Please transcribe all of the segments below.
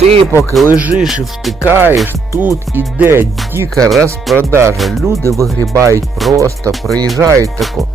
Ти поки лежиш і втикаєш, тут іде дика розпродажа. Люди вигрібають просто, приїжджають тако.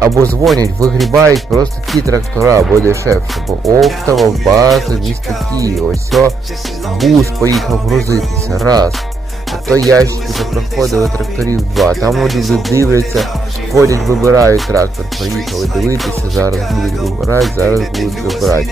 Або дзвонять, вигрібають просто ті трактора, або дешевше, бо оптова база міста Києва. Ось бус поїхав грузитися, раз. То ящики проходили тракторів два. Там люди дивляться, ходять, вибирають трактор, поїхали дивитися, зараз будуть вибирати, зараз будуть вибирати.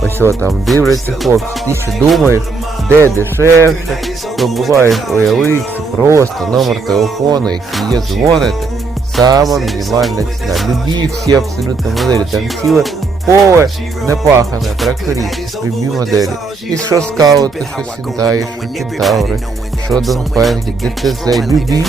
Ти ще ось там дивляться хлопці, ти ще думаєш, де дешевше, пробуваєш уявити, просто номер телефону, який є дзвоните, сама мінімальна ціна. Любі всі абсолютно моделі, там ціле поле непахане, тракторів, любі моделі. І що скаути, що сінтаї, що кентаври, що Донфенги, ДТЗ, любі,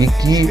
які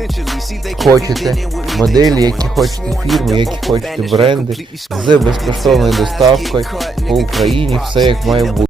хочете, моделі, які хочете фірми, які хочете бренди, з безкоштовною доставкою по Україні, все як має бути.